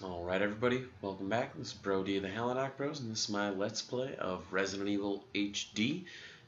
Alright everybody, welcome back. This is Brody of the Halidoc Bros, and this is my Let's Play of Resident Evil HD.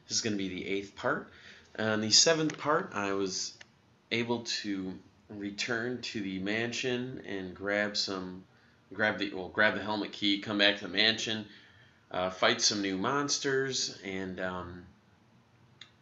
This is going to be the eighth part. And the seventh part, I was able to return to the mansion and grab some, grab the, well, grab the helmet key, come back to the mansion, uh, fight some new monsters, and um,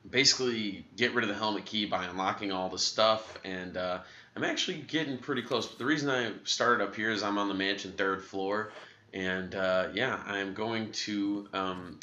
basically get rid of the helmet key by unlocking all the stuff and uh, I'm actually getting pretty close. But the reason I started up here is I'm on the mansion third floor, and uh, yeah, I'm going to um,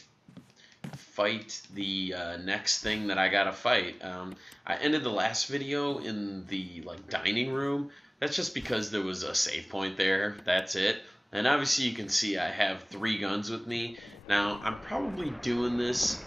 fight the uh, next thing that I gotta fight. Um, I ended the last video in the like dining room. That's just because there was a save point there. That's it. And obviously you can see I have three guns with me. Now I'm probably doing this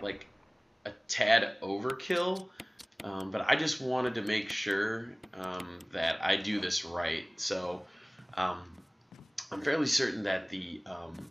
like a tad overkill um, but I just wanted to make sure um, that I do this right. So um, I'm fairly certain that the, um,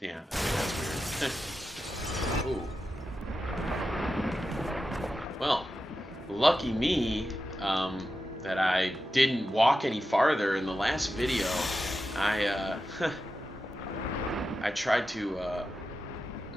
yeah, that's weird. Well, lucky me um, that I didn't walk any farther in the last video. I uh, I tried to uh,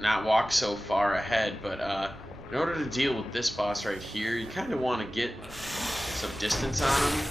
not walk so far ahead, but uh, in order to deal with this boss right here, you kind of want to get some distance on him.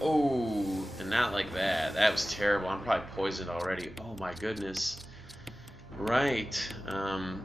Oh, and not like that. That was terrible. I'm probably poisoned already. Oh my goodness. Right. Um,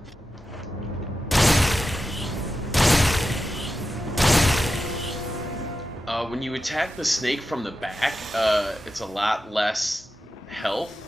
uh, when you attack the snake from the back, uh, it's a lot less health.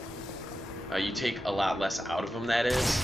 Uh, you take a lot less out of him, that is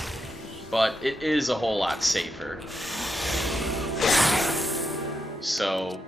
but it is a whole lot safer. So...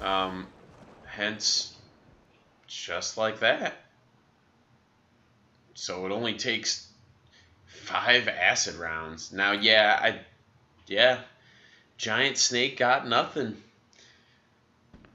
Um, hence, just like that. So it only takes five acid rounds. Now, yeah, I, yeah, Giant Snake got nothing.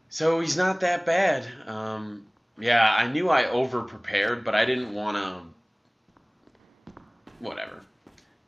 So he's not that bad. Um, yeah, I knew I over prepared, but I didn't want to. Whatever.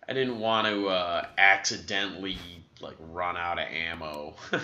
I didn't want to uh, accidentally like run out of ammo,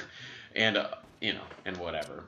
and uh, you know, and whatever.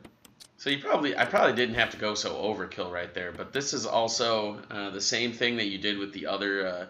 So you probably, I probably didn't have to go so overkill right there. But this is also uh, the same thing that you did with the other uh,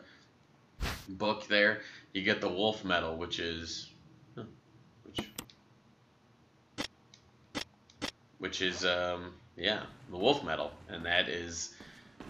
book there. You get the wolf medal, which is which is um, yeah the wolf medal, and that is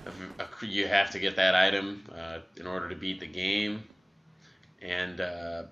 a, a, you have to get that item uh, in order to beat the game, and uh,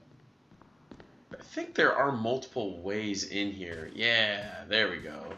I think there are multiple ways in here. Yeah, there we go.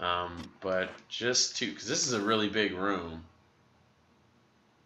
Um, but just to because this is a really big room,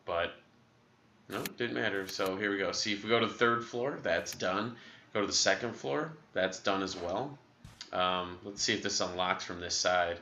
but no, didn't matter. So here we go. See if we go to the third floor, that's done. Go to the second floor, that's done as well. Um, let's see if this unlocks from this side.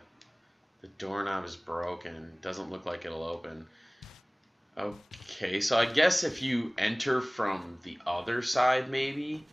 The doorknob is broken. Doesn't look like it'll open. Okay, so I guess if you enter from the other side, maybe,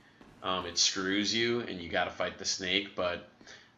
um, it screws you and you got to fight the snake. But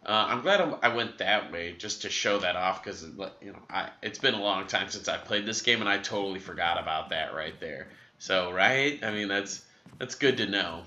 uh, I'm glad I went that way just to show that off because you know I, it's been a long time since I played this game and I totally forgot about that right there. So right, I mean that's that's good to know.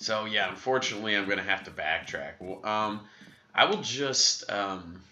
So yeah, unfortunately, I'm gonna have to backtrack. Um, I will just um,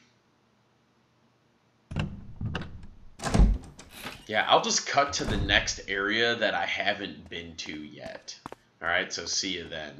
yeah, I'll just cut to the next area that I haven't been to yet. All right, so see you then.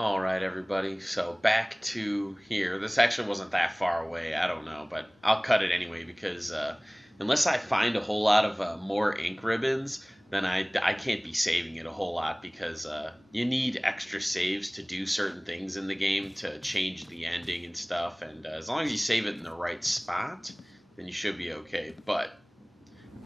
All right, everybody. So back to here. This actually wasn't that far away. I don't know, but I'll cut it anyway because uh, unless I find a whole lot of uh, more ink ribbons, then I, I can't be saving it a whole lot because uh, you need extra saves to do certain things in the game to change the ending and stuff. And uh, as long as you save it in the right spot, then you should be okay. But,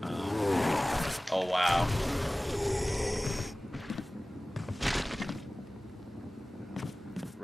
um, oh wow.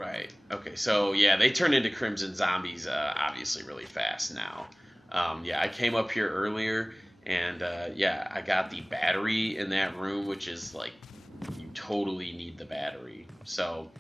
Right. Okay. So yeah, they turn into crimson zombies uh, obviously really fast now. Um, yeah, I came up here earlier, and uh, yeah, I got the battery in that room, which is like you totally need the battery. So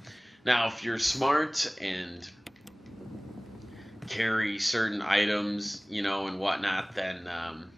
now, if you're smart and carry certain items, you know, and whatnot, then um,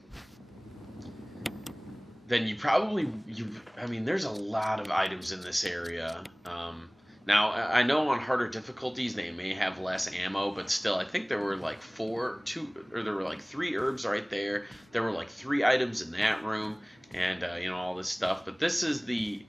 then you probably you. I mean, there's a lot of items in this area. Um, now I know on harder difficulties they may have less ammo, but still, I think there were like four, two, or there were like three herbs right there. There were like three items in that room, and uh, you know all this stuff. But this is the.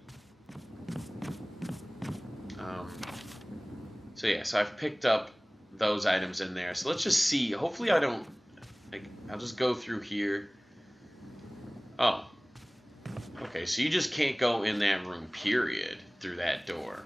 Um, so yeah, so I've picked up those items in there. So let's just see. Hopefully I don't. Like, I'll just go through here. Oh. Okay, so you just can't go in that room. Period. Through that door.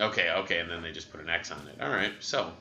Okay, okay, and then they just put an X on it. All right, so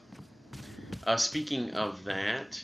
uh, speaking of that,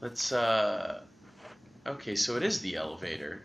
let's. Uh, okay, so it is the elevator.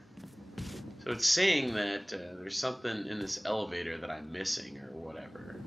So it's saying that uh, there's something in this elevator that I'm missing or whatever.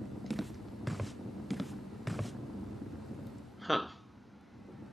Huh.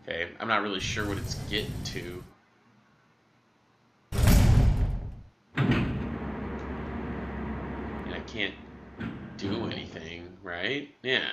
Okay, I'm not really sure what it's getting to. And I can't do anything, right? Yeah.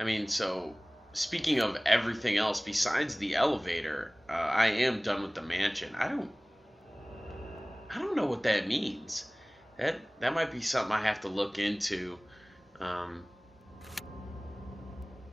I mean, so speaking of everything else besides the elevator, uh, I am done with the mansion. I don't, I don't know what that means. That that might be something I have to look into. Um,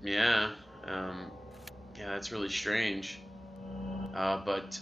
yeah. Um, yeah, that's really strange. Uh, but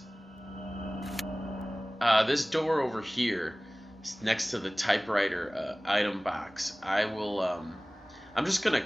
uh, this door over here, next to the typewriter uh, item box, I will. Um, I'm just gonna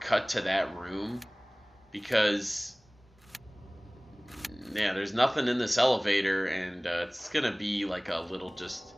cut to that room because yeah, there's nothing in this elevator, and uh, it's gonna be like a little just.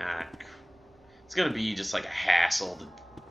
Ah, it's gonna be just like a hassle to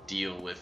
deal with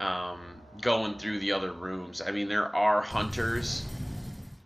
um, going through the other rooms. I mean, there are hunters,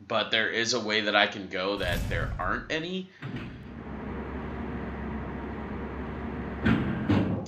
but there is a way that I can go that there aren't any.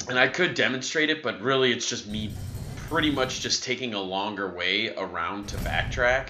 And I could demonstrate it, but really it's just me pretty much just taking a longer way around to backtrack.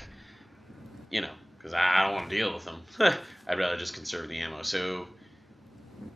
You know, because I don't want to deal with them. I'd rather just conserve the ammo. So,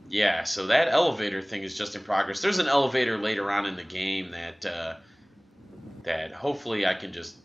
yeah, so that elevator thing is just in progress. There's an elevator later on in the game that uh, that hopefully I can just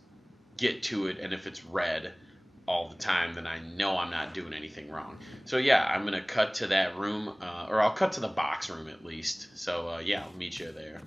get to it, and if it's red all the time, then I know I'm not doing anything wrong. So yeah, I'm gonna cut to that room, uh, or I'll cut to the box room at least. So uh, yeah, I'll meet you there.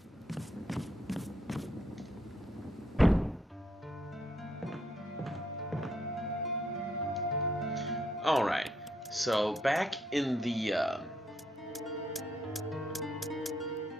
All right, so back in the uh,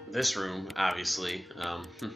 this room, obviously. Um,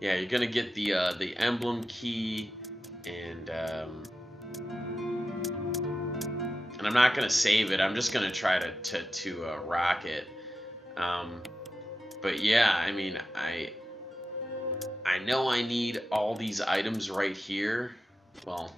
yeah, you're gonna get the uh, the emblem key, and um, and I'm not gonna save it. I'm just gonna try to to, to uh, rock it. Um, but yeah, I mean, I I know I need all these items right here. Well.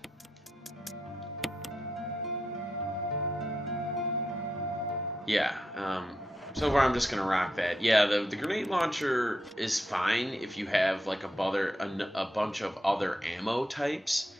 Yeah, um, so far, I'm just gonna rock that. Yeah, the, the grenade launcher is fine if you have like a, bother, a, a bunch of other ammo types,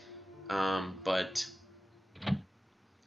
um, but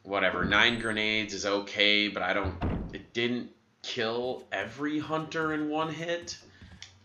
whatever. Nine grenades is okay, but I don't. It didn't kill every hunter in one hit,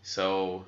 so.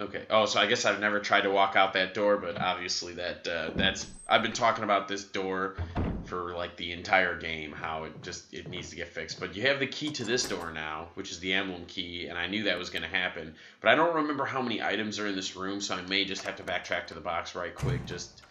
Okay. Oh, so I guess I've never tried to walk out that door, but obviously that uh, that's I've been talking about this door for like the entire game how it just it needs to get fixed. But you have the key to this door now which is the emblem key and i knew that was going to happen. But i don't remember how many items are in this room so i may just have to backtrack to the box right quick just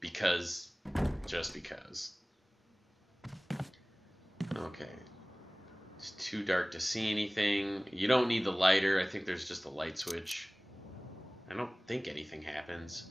because just because. Okay. It's too dark to see anything. You don't need the lighter. I think there's just a light switch. I don't think anything happens.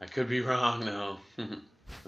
I could be wrong though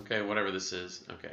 Okay, whatever this is. Okay.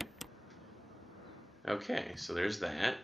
Okay, so there's that.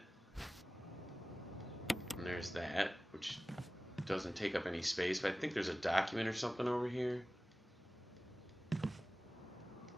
And there's that, which doesn't take up any space, but I think there's a document or something over here.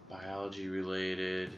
Biology related.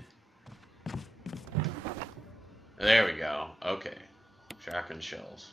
There we go. Okay. Shotgun shells.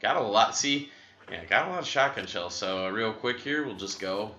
Got a lot. See, yeah, got a lot of shotgun shells. So uh, real quick here, we'll just go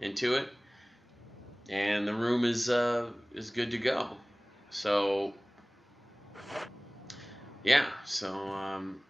into it. And the room is uh, is good to go. So yeah, so um,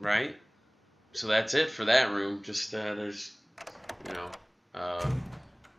right, so that's it for that room. Just uh, there's you know uh,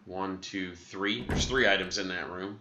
one, two, three. There's three items in that room.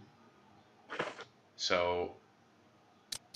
So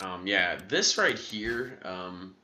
um, yeah, this right here. Um,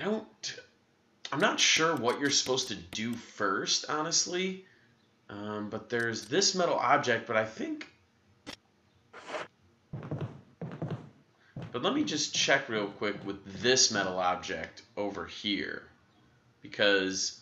I don't. I'm not sure what you're supposed to do first, honestly. Um, but there's this metal object, but I think. But let me just check real quick with this metal object over here. Because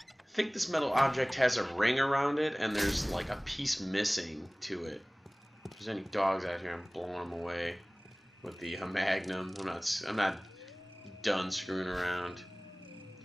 I think this metal object has a ring around it, and there's like a piece missing to it. If there's any dogs out here, I'm blowing them away with the uh, Magnum. I'm not, I'm not done screwing around.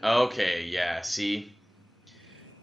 Okay, yeah, see?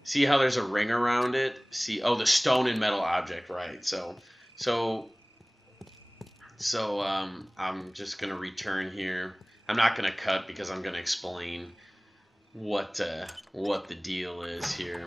See how there's a ring around it? See, oh, the stone and metal object, right. So, so, so, um, I'm just going to return here. I'm not going to cut because I'm going to explain what, uh, what the deal is here.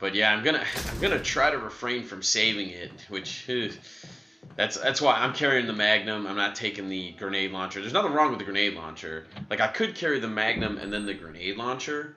But yeah, I'm gonna I'm gonna try to refrain from saving it, which that's that's why I'm carrying the Magnum. I'm not taking the grenade launcher. There's nothing wrong with the grenade launcher. Like I could carry the Magnum and then the grenade launcher,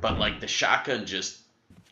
but like the shotgun just,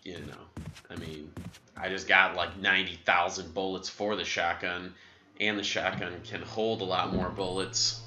you know, I mean, I just got like 90,000 bullets for the shotgun, and the shotgun can hold a lot more bullets.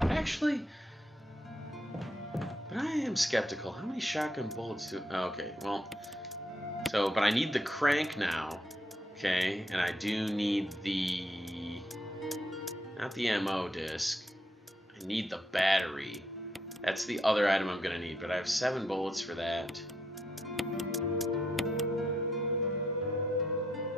Actually, but I am skeptical. How many shotgun bullets do... Okay, well... So, but I need the crank now. Okay, and I do need the... Not the ammo disc. I need the battery. That's the other item I'm going to need, but I have seven bullets for that.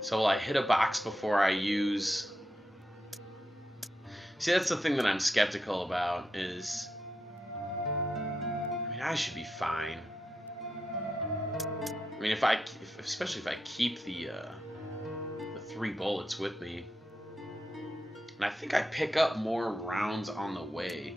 So will I hit a box before I use See, that's the thing that I'm skeptical about is... I mean, I should be fine. I mean, if I... If, especially if I keep the, uh, the three bullets with me. And I think I pick up more rounds on the way.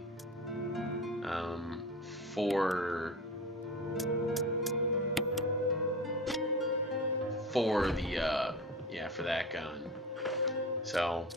Um, for... For the, uh, yeah, for that gun. So,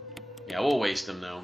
yeah, we'll waste them though.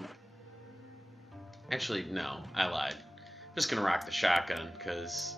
Actually, no, I lied. I'm just gonna rock the shotgun, because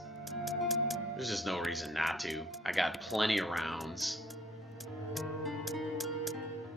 there's just no reason not to. I got plenty of rounds.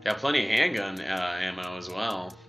Got plenty of handgun uh, ammo as well.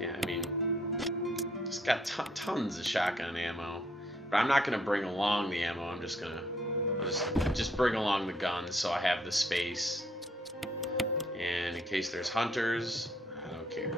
yeah, I mean, just got tons of shotgun ammo. But I'm not gonna bring along the ammo. I'm just gonna I'll just just bring along the guns so I have the space. And in case there's hunters, I don't care.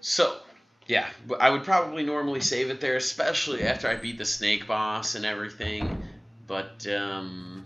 So, yeah, I would probably normally save it there, especially after I beat the snake boss and everything. But, um,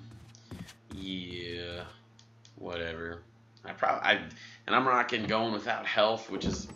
yeah, whatever. I probably, I, and I'm rocking going without health, which is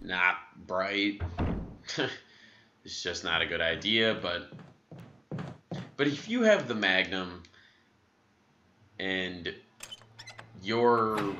not bright. it's just not a good idea, but, but if you have the Magnum and your,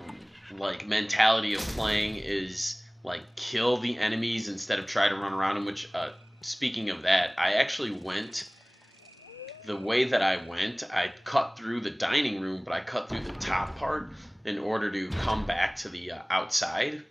like, mentality of playing is like kill the enemies instead of try to run around them. Which, uh, speaking of that, I actually went the way that I went. I cut through the dining room, but I cut through the top part in order to come back to the uh, outside.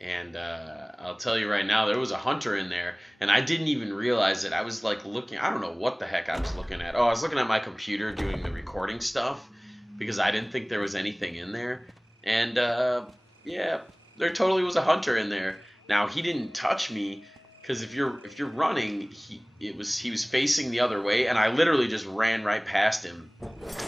And uh, I'll tell you right now, there was a hunter in there, and I didn't even realize it. I was like looking, I don't know what the heck I was looking at. Oh, I was looking at my computer doing the recording stuff because I didn't think there was anything in there. And uh, yeah, there totally was a hunter in there. Now he didn't touch me because if you're if you're running, he it was he was facing the other way, and I literally just ran right past him.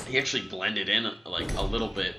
He actually blended in like a little bit,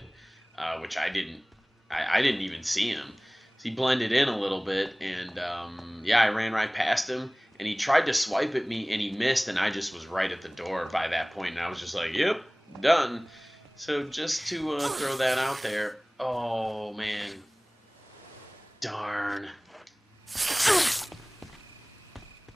uh, which I didn't I, I didn't even see him. So he blended in a little bit, and um, yeah, I ran right past him, and he tried to swipe at me, and he missed, and I just was right at the door by that point, and I was just like, yep, done. So just to uh, throw that out there. Oh man, Darn.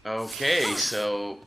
Okay, so...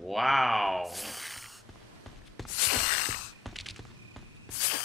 Wow.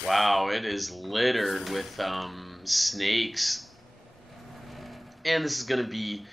Wow, it is littered with um, snakes. And this is going to be...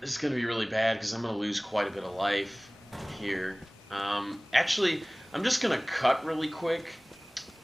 This is going to be really bad because I'm going to lose quite a bit of life here. Um, actually, I'm just going to cut really quick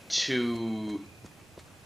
to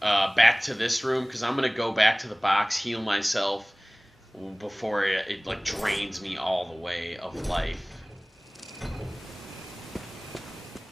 uh, back to this room because I'm to go back to the box, heal myself before it, it like drains me all the way of life.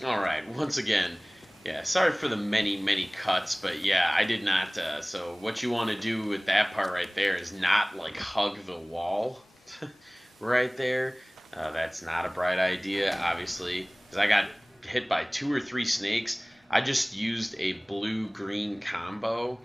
Alright, once again, yeah, sorry for the many, many cuts, but yeah, I did not, uh, so what you want to do with that part right there is not, like, hug the wall right there. Uh, that's not a bright idea, obviously, because I got hit by two or three snakes. I just used a blue-green combo,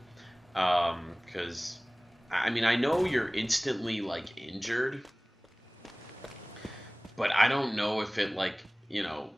because, um, I mean, I know you're instantly, like, injured, but I don't know if it, like, you know,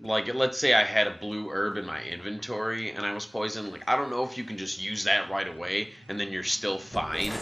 like let's say I had a blue herb in my inventory and I was poisoned, like I don't know if you can just use that right away and then you're still fine.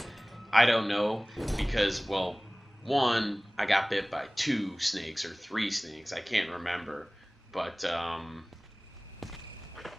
I don't know because well, one I got bit by two snakes or three snakes, I can't remember, but um,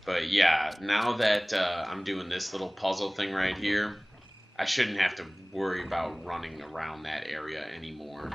but yeah, now that uh, I'm doing this little puzzle thing right here, I shouldn't have to worry about running around that area anymore.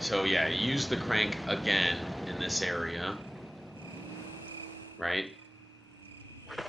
So yeah, use the crank again in this area. Right? It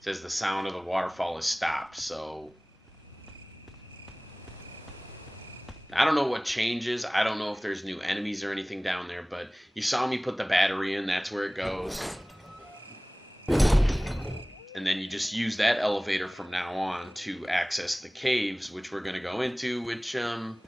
says the sound of the waterfall is stopped, so... I don't know what changes. I don't know if there's new enemies or anything down there, but you saw me put the battery in. That's where it goes. And then you just use that elevator from now on to access the caves, which we're going to go into, which... um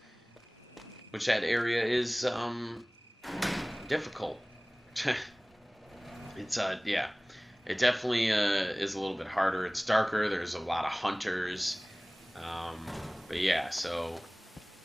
which that area is um, difficult. it's uh yeah, it definitely uh, is a little bit harder. It's darker. There's a lot of hunters, um, but yeah. So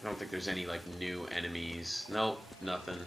I don't think there's any like new enemies. Nope, nothing.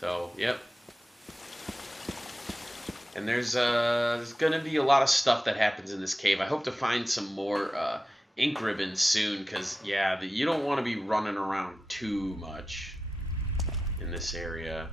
So yep. And there's uh there's gonna be a lot of stuff that happens in this cave. I hope to find some more uh, ink ribbons soon because yeah the, you don't want to be running around too much in this area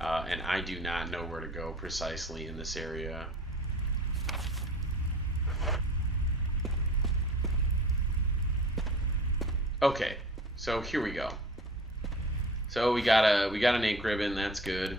uh, and I do not know where to go precisely in this area okay so here we go so we got a we got an ink ribbon that's good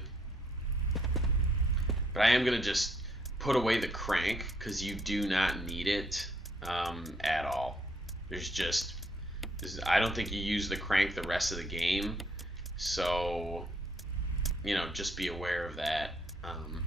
but I am gonna just put away the crank because you do not need it um, at all. There's just, I don't think you use the crank the rest of the game, so you know just be aware of that. Um,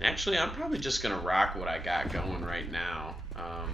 actually, I'm probably just gonna rock what I got going right now. Um,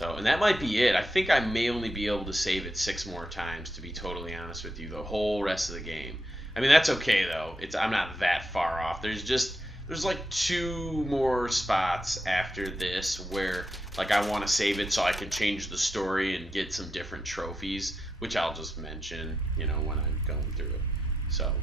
so, and that might be it. I think I may only be able to save it six more times, to be totally honest with you, the whole rest of the game. I mean, that's okay though. It's I'm not that far off. There's just there's like two more spots after this where like I want to save it so I can change the story and get some different trophies, which I'll just mention, you know, when I'm going through it. So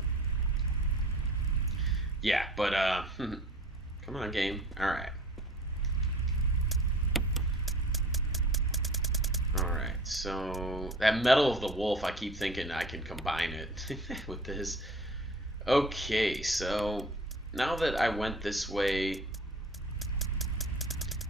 yeah, but uh come on game. All right. Alright, so that Medal of the Wolf, I keep thinking I can combine it with this. Okay, so now that I went this way,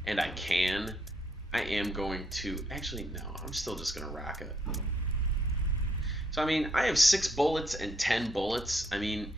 and I can, I am going to, actually no, I'm still just going to rock it. So I mean, I have six bullets and ten bullets. I mean,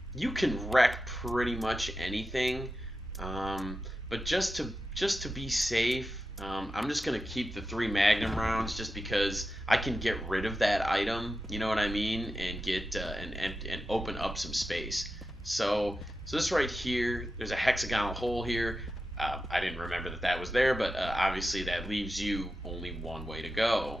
you can wreck pretty much anything, um, but just to just to be safe, um, I'm just going to keep the three Magnum rounds just because I can get rid of that item, you know what I mean, and get uh, and, and, and open up some space. So, so this right here, there's a hexagonal hole here. Uh, I didn't remember that that was there, but uh, obviously that leaves you only one way to go,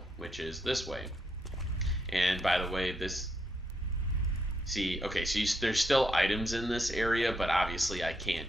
which is this way. And by the way, this see okay, so you, there's still items in this area, but obviously I can't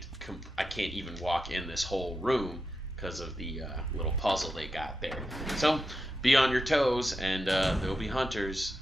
I can't even walk in this whole room because of the uh, little puzzle they got there. So be on your toes, and uh, there'll be hunters.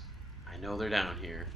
I know they're down here.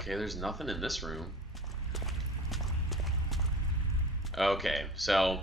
Okay, there's nothing in this room. Okay, so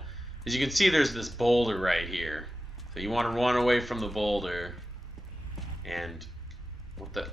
As you can see, there's this boulder right here. So you want to run away from the boulder. And what the?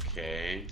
Okay.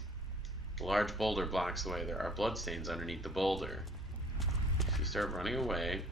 Large boulder blocks the way. There are bloodstains underneath the boulder. If you start running away.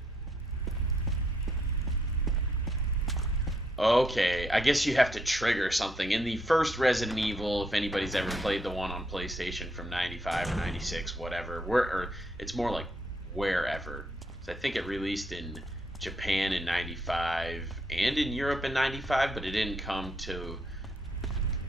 Okay, I guess you have to trigger something. In the first Resident Evil, if anybody's ever played the one on PlayStation from 95 or 96, whatever, where, or it's more like wherever. So I think it released in Japan in 95 and in Europe in 95, but it didn't come to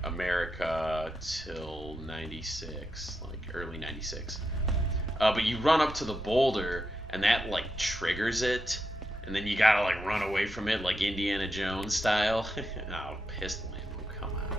America till 96, like early 96. Uh, but you run up to the boulder, and that like triggers it, and then you gotta like run away from it, like Indiana Jones style. oh, pistol ammo, come on.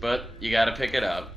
But you gotta pick it up.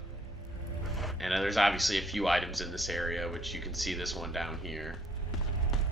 And uh, there's obviously a few items in this area, which you can see this one down here.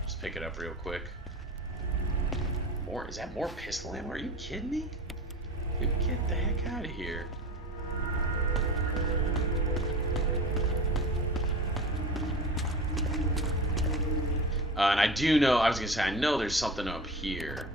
Just pick it up real quick. More? Is that more pistol ammo? Are you kidding me? Get the heck out of here. Uh, and I do know, I was going to say, I know there's something up here.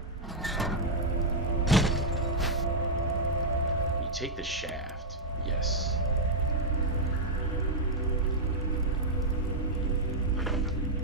You take the shaft. Yes.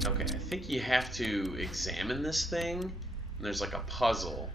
Okay, I think you have to examine this thing. And there's like a puzzle.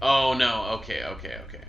Oh no, okay, okay, okay.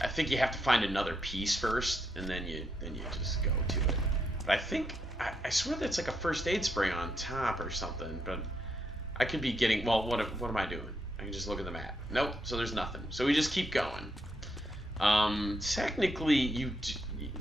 I think you have to find another piece first, and then you then you just go to it. But I think I, I swear that's like a first aid spray on top or something. But I could be getting well. What what am I doing? I can just look at the map. Nope. So there's nothing. So we just keep going. Um, technically, you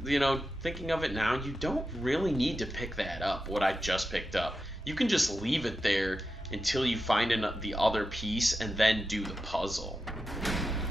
you know, thinking of it now, you don't really need to pick that up. What I just picked up, you can just leave it there until you find an, the other piece and then do the puzzle.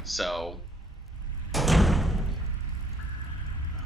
So, uh,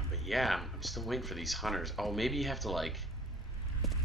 but yeah, I'm still waiting for these hunters. Oh, maybe you have to like.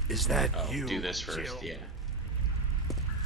Is that oh, you? Do this first, Jill? yeah.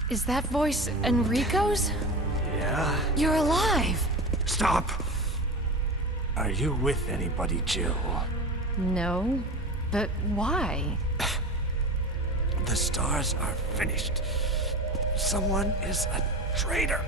Is that voice Enrico's? Yeah. You're alive! Stop! Are you with anybody, Jill? No. But why? The stars are finished. Someone is a traitor.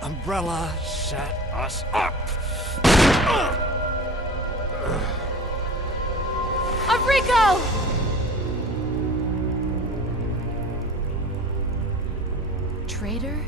Umbrella set us up. Enrico! Traitor?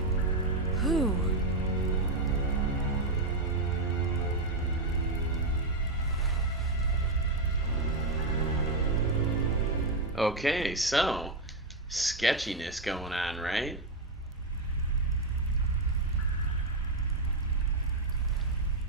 Okay, so sketchiness going on, right?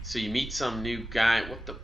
So you meet some new guy. What the?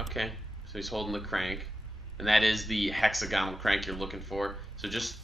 Okay, so he's holding the crank, and that is the hexagonal crank you're looking for. So just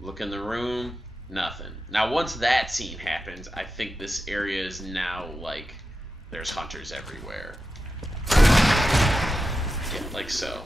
look in the room, nothing. Now once that scene happens, I think this area is now like there's hunters everywhere. Like so.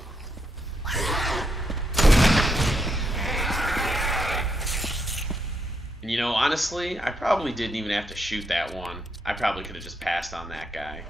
And you know, honestly, I probably didn't even have to shoot that one. I probably could have just passed on that guy.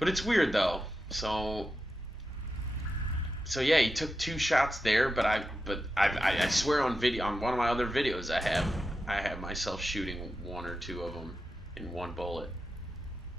But it's weird though. So so yeah, he took two shots there, but I but I I swear on video on one of my other videos I have I have myself shooting one or two of them in one bullet.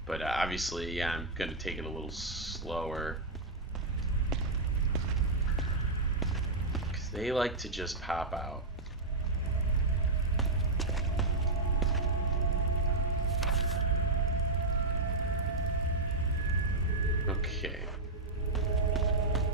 But uh, obviously, yeah, I'm gonna take it a little slower. They like to just pop out. Okay.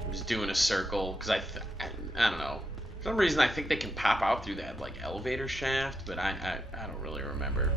I'm just doing a circle because I, I, I don't know. For some reason, I think they can pop out through that like elevator shaft, but I, I, I don't really remember.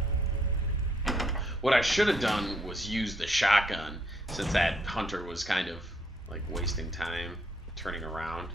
What I should have done was use the shotgun, since that hunter was kind of like wasting time turning around.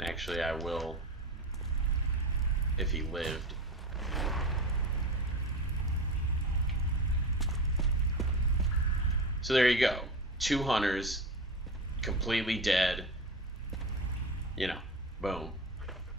Actually, I will if he lived. So there you go. Two hunters completely dead. You know, boom.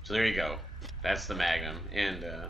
So there you go. That's the Magnum. And, uh,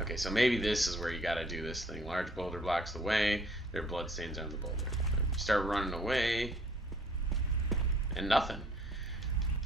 okay, so maybe this is where you gotta do this thing. Large boulder blocks the way. There are bloodstains on the boulder. Start running away. And nothing.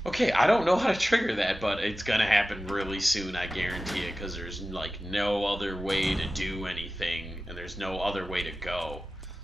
Okay, I don't know how to trigger that, but it's gonna happen really soon, I guarantee it, because there's, like, no other way to do anything, and there's no other way to go.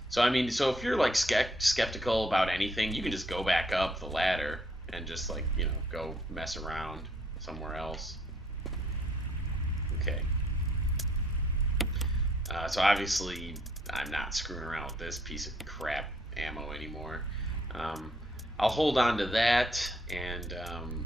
So, I mean, so if you're, like, skeptical about anything, you can just go back up the ladder and just, like, you know, go mess around somewhere else. Okay. Uh, so obviously, I'm not screwing around with this piece of crap ammo anymore. Um, I'll hold on to that and um,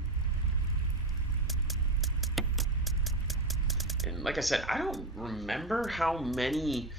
and like I said, I don't remember how many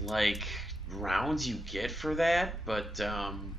like rounds you get for that, but um,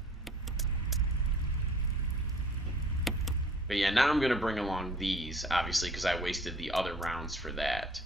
but yeah, now I'm gonna bring along these obviously because I wasted the other rounds for that.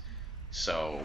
So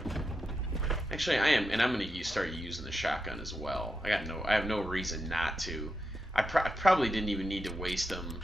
actually, I am, and I'm gonna start using the shotgun as well. I got no, I have no reason not to. I, pro I probably didn't even need to waste them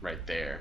right there.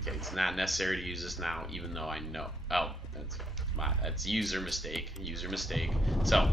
Okay, it's not necessary to use this now, even though I know. Oh, that's my that's user mistake. User mistake. So,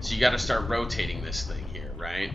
so you got to start rotating this thing here, right?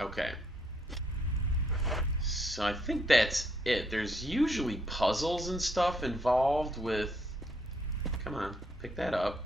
Okay. So I think that's it. There's usually puzzles and stuff involved with Come on, pick that up.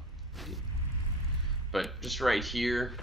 But just right here.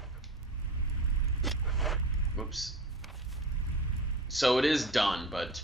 Whoops. So it is done, but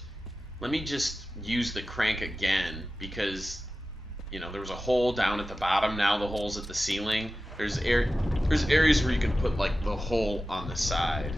let me just use the crank again because you know there was a hole down at the bottom now the hole's at the ceiling there's air there's areas where you can put like the hole on the side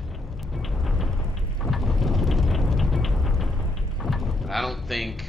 I don't think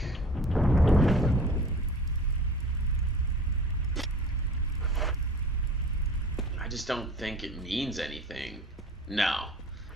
I just don't think it means anything. No,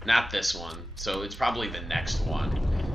not this one. So it's probably the next one.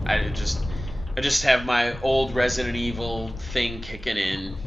I just, I just have my old Resident Evil thing kicking in.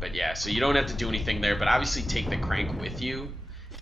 But yeah, so you don't have to do anything there. But obviously take the crank with you.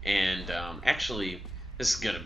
And um, actually, this is gonna,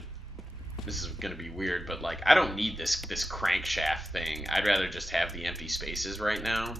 this is gonna be weird. But like, I don't need this this crankshaft thing. I'd rather just have the empty spaces right now.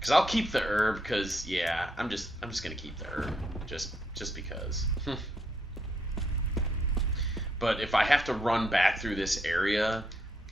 Cause I'll keep the herb. Cause yeah, I'm just I'm just gonna keep the herb. Just just because. but if I have to run back through this area,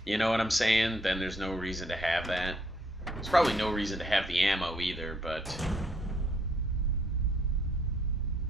you know what I'm saying? Then there's no reason to have that. There's probably no reason to have the ammo either, but.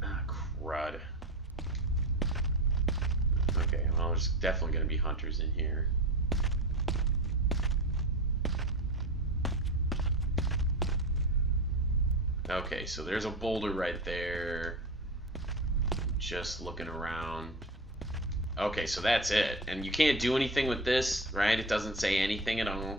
Ah, crud. Okay, well, there's definitely going to be hunters in here. Okay, so there's a boulder right there. Just looking around. Okay, so that's it. And you can't do anything with this, right? It doesn't say anything at all.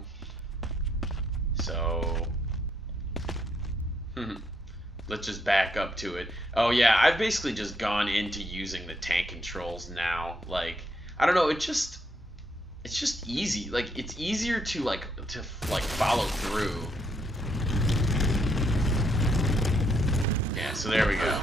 So... Let's just back up to it. Oh yeah, I've basically just gone into using the tank controls now. Like, I don't know, it just... It's just easy. Like, it's easier to, like, to, like, follow through Yeah, so there we go.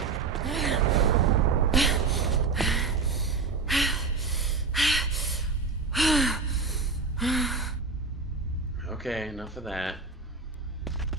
Okay, enough of that.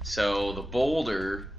So, the boulder...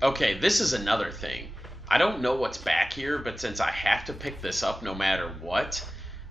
Okay, this is another thing. I don't know what's back here, but since I have to pick this up no matter what,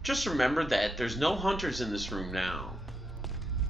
just remember that there's no hunters in this room now.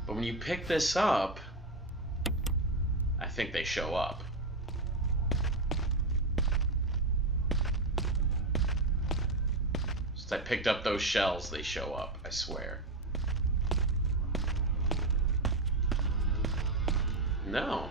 But when you pick this up, I think they show up. Since I picked up those shells, they show up, I swear. No.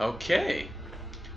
Okay.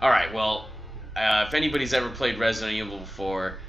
Alright, well, uh, if anybody's ever played Resident Evil before,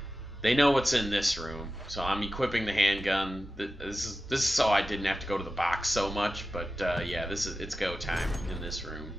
they know what's in this room. So I'm equipping the handgun. This is this is so I didn't have to go to the box so much, but uh, yeah, this is it's go time in this room.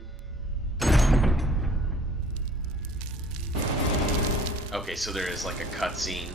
Okay, so there is like a cutscene.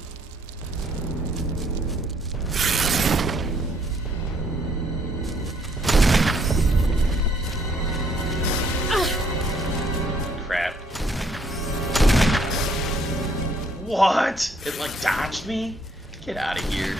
What? It like dodged me? Get out of here.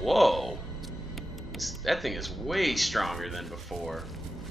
Whoa. This, that thing is way stronger than before.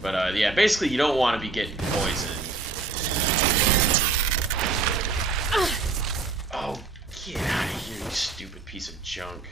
But uh, yeah, basically you don't want to be getting poisoned. Oh, get out of here, you stupid piece of junk.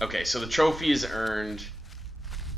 Okay, so the trophy is earned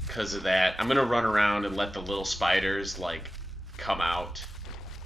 because of that. I'm gonna run around and let the little spiders like come out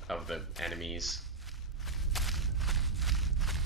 of the enemies.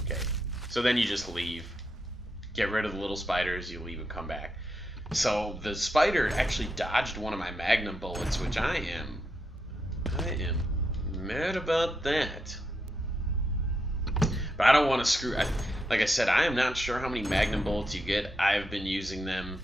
Okay, so then you just leave. Get rid of the little spiders, you leave and come back. So the spider actually dodged one of my magnum bullets, which I am, I am mad about that. But I don't want to screw. I, like I said, I am not sure how many magnum bullets you get. I've been using them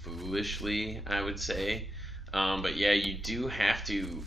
foolishly, I would say. Um, but yeah, you do have to.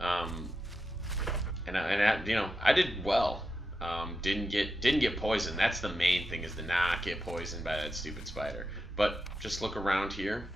Um, and I, and I, you know, I did well. Um, didn't get didn't get poisoned. That's the main thing is to not get poisoned by that stupid spider. But just look around here,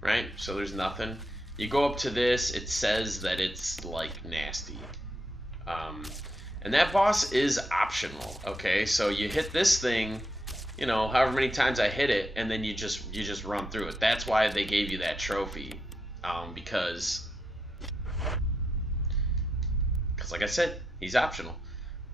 right? So there's nothing. You go up to this. It says that it's like nasty. Um, and that boss is optional. Okay, so you hit this thing you know, however many times I hit it, and then you just you just run through it. That's why they gave you that trophy, um, because because like I said, he's optional.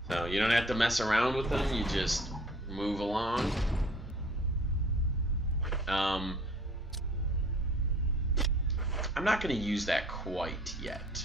So you don't have to mess around with him. You just move along. Um, I'm not going to use that quite yet.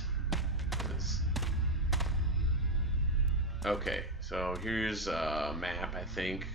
Okay, so here's a map, I think.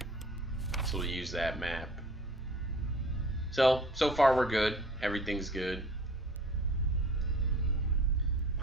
So we'll use that map. So, so far we're good. Everything's good.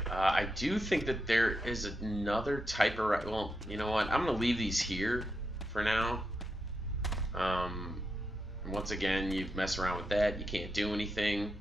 Uh, I do think that there is another type of... Well, you know what? I'm going to leave these here for now. Um, once again, you mess around with that. You can't do anything.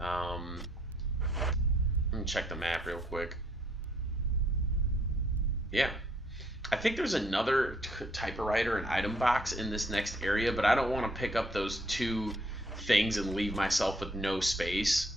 Um, let me check the map real quick. Yeah, I think there's another typewriter and item box in this next area, but I don't want to pick up those two things and leave myself with no space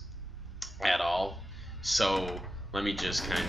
at all. So let me just kind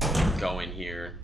of go in here.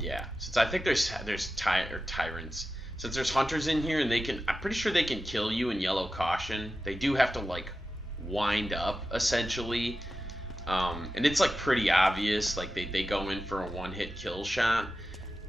Yeah, since I think there's there's ty or tyrants. Since there's hunters in here and they can, I'm pretty sure they can kill you in yellow caution. They do have to like wind up essentially. Um, and it's like pretty obvious, like they, they go in for a one hit kill shot.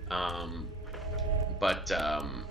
Um, but um,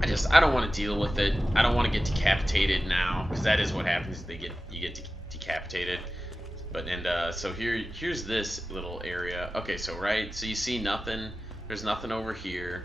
I just I don't want to deal with it. I don't want to get decapitated now because that is what happens. They get you get de decapitated. But and uh, so here here's this little area. Okay, so right, so you see nothing. There's nothing over here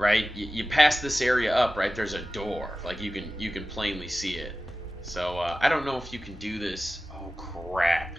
right? You, you, pass this area up, right? There's a door, like you can you can plainly see it. So uh, I don't know if you can do this. Oh crap,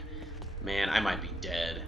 man, I might be dead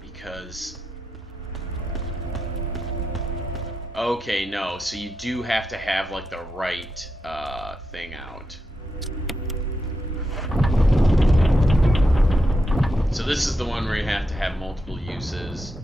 because. Okay, no. So you do have to have like the right uh, thing out. So this is the one where you have to have multiple uses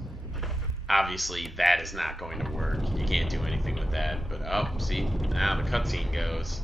obviously that is not going to work. You can't do anything with that. But oh, see, now the cutscene goes.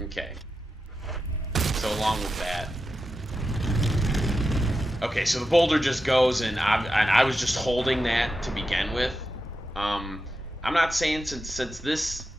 Okay. So along with that. Okay, so the boulder just goes, and I, and I was just holding that to begin with. Um, I'm not saying since since this.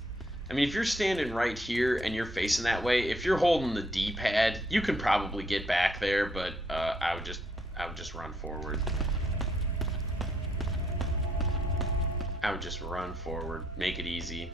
I mean, if you're standing right here and you're facing that way, if you're holding the D-pad, you can probably get back there. But uh, I would just I would just run forward. I would just run forward, make it easy.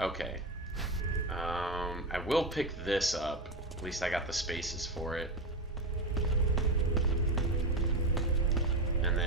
Okay. Um, I will pick this up. At least I got the spaces for it.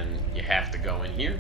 Then you have to go in here.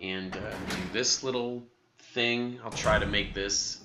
And uh, do this little thing. I'll try to make this...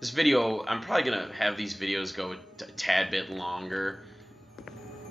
This video, I'm probably to have these videos go a tad bit longer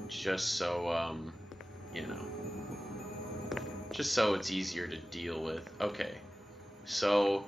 just so, um, you know, just so it's easier to deal with. Okay, so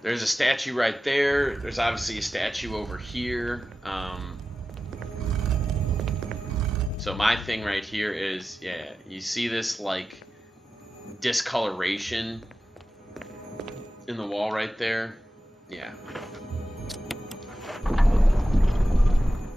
there's a statue right there. There's obviously a statue over here. Um, so my thing right here is, yeah, you see this like discoloration in the wall right there. Yeah.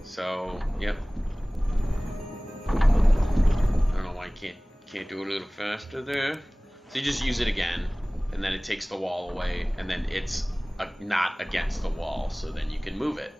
So, yep. I don't know why I can't can't do it a little faster there. So you just use it again, and then it takes the wall away, and then it's uh, not against the wall, so then you can move it.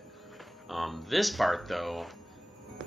Um, this part, though,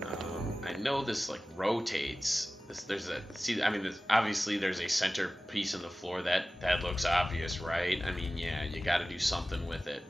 um, I know this like rotates. This, there's a see. I mean, obviously there's a center piece in the floor that that looks obvious, right? I mean, yeah, you got to do something with it.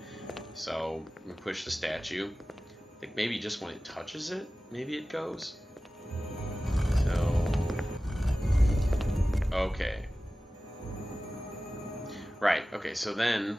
So we push the statue. I think maybe just when it touches it, maybe it goes. So okay. Right. Okay. So then.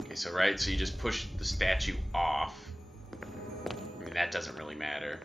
Okay. So right. So you just push the statue off. Mean that doesn't really matter.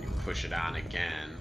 You push it on again.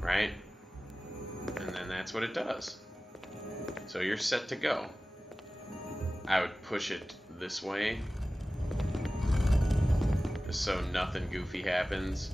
Right. And then that's what it does. So you're set to go. I would push it this way. Just so nothing goofy happens.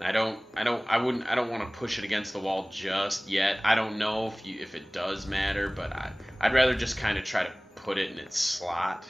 I don't, I don't, I wouldn't, I don't want to push it against the wall just yet. I don't know if you, if it does matter, but I, I'd rather just kind of try to put it in its slot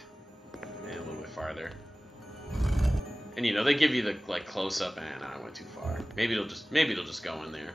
and a little bit farther. And you know, they give you the like close up, and I went too far. Maybe it'll just, maybe it'll just go in there.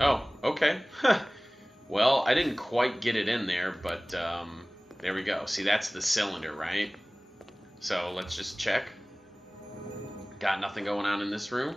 Oh, okay. well, I didn't quite get it in there, but um, there we go. See, that's the cylinder, right? So let's just check. Got nothing going on in this room.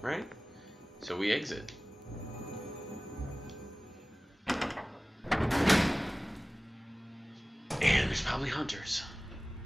Right? So we exit. There's probably hunters.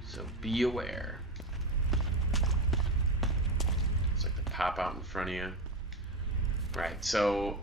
So be aware. It's like they pop out in front of you. Right, so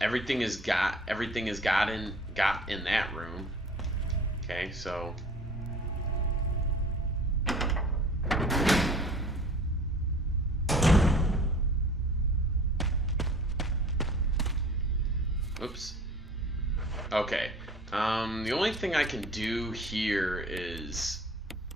everything is got everything is got in got in that room. Okay, so the only thing I can do here is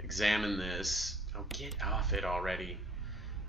examine this. Oh, get off it already.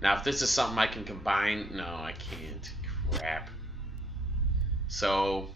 Now, if this is something I can combine, no, I can't. Crap. So,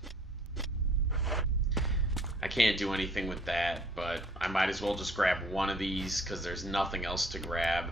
I can't do anything with that, but I might as well just grab one of these because there's nothing else to grab.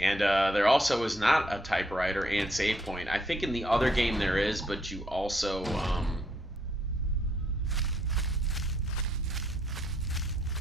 And uh, there also is not a typewriter and save point. I think in the other game there is, but you also... Um,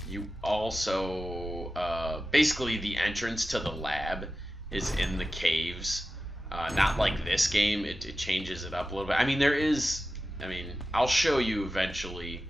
you also... Uh, basically, the entrance to the lab is in the caves. Uh, not like this game. It, it changes it up a little bit. I mean, there is... I mean, I'll show you eventually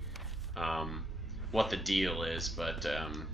um, what the deal is, but... Um,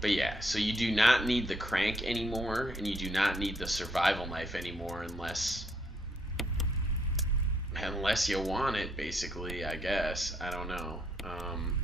But yeah, so you do not need the crank anymore, and you do not need the survival knife anymore unless unless you want it, basically, I guess. I don't know. Um,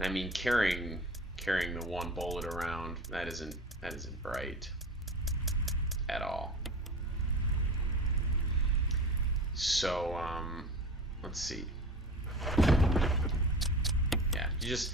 I mean, carrying carrying the one bullet around that isn't that isn't bright at all. So, um, let's see. Yeah, you just.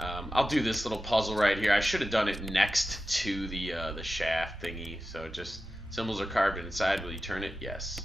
Um, I'll do this little puzzle right here. I should have done it next to the uh, the shaft thingy. So just symbols are carved inside. Will you turn it? Yes.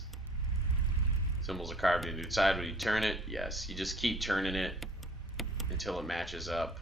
Symbols are carved inside. Will you turn it? Yes. You just keep turning it until it matches up.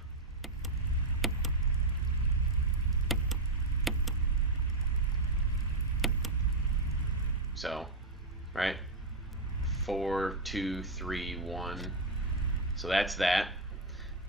So, right? Four, two, three, one. So that's that.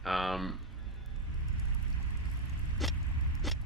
Um,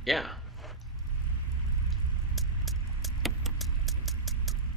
yeah.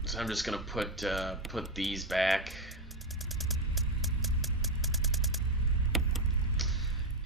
So I'm just gonna put uh, put these back.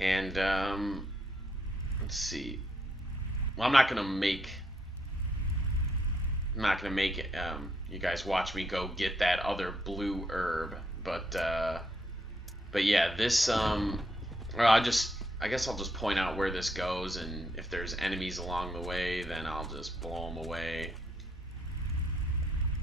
And um, let's see. Well, I'm not gonna make I'm not gonna make it, um, you guys watch me go get that other blue herb, but uh, but yeah, this um, well, I just I guess I'll just point out where this goes, and if there's enemies along the way, then I'll just blow them away.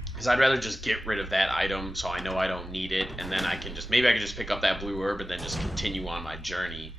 Because I'd rather just get rid of that item so I know I don't need it, and then I can just, maybe I can just pick up that blue herb and then just continue on my journey.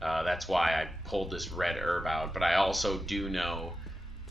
Uh, that's why I pulled this red herb out, but I also do know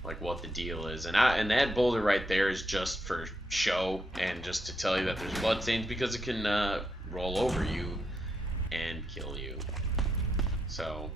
like what the deal is. And I and that boulder right there is just for show and just to tell you that there's bloodstains because it can uh, roll over you and kill you. So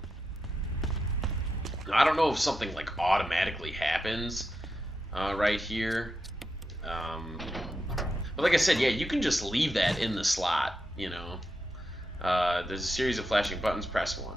I don't know if something like automatically happens uh, right here. Um, but like I said, yeah, you can just leave that in the slot. You know, uh, there's a series of flashing buttons. Press one.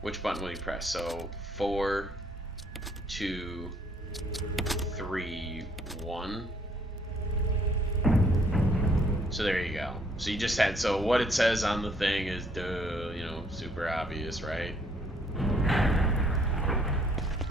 Which button will you press? So four, two, three, one. So there you go. So you just had, so what it says on the thing is, duh, you know, super obvious, right?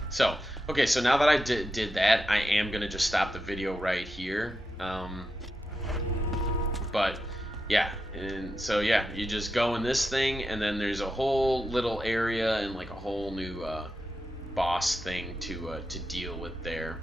So, okay, so now that I did, did that, I am going to just stop the video right here. Um, but, yeah, and so yeah, you just go in this thing, and then there's a whole little area and like a whole new uh, boss thing to uh, to deal with there.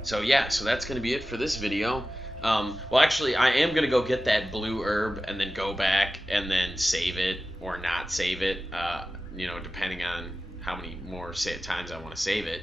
So yeah, so that's gonna be it for this video. Um, well, actually, I am gonna go get that blue herb and then go back and then save it or not save it. Uh, you know, depending on how many more times I want to save it.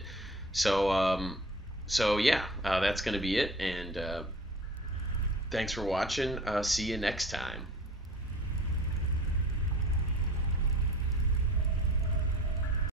So um, so yeah, uh, that's gonna be it, and uh, thanks for watching. Uh, see you next time.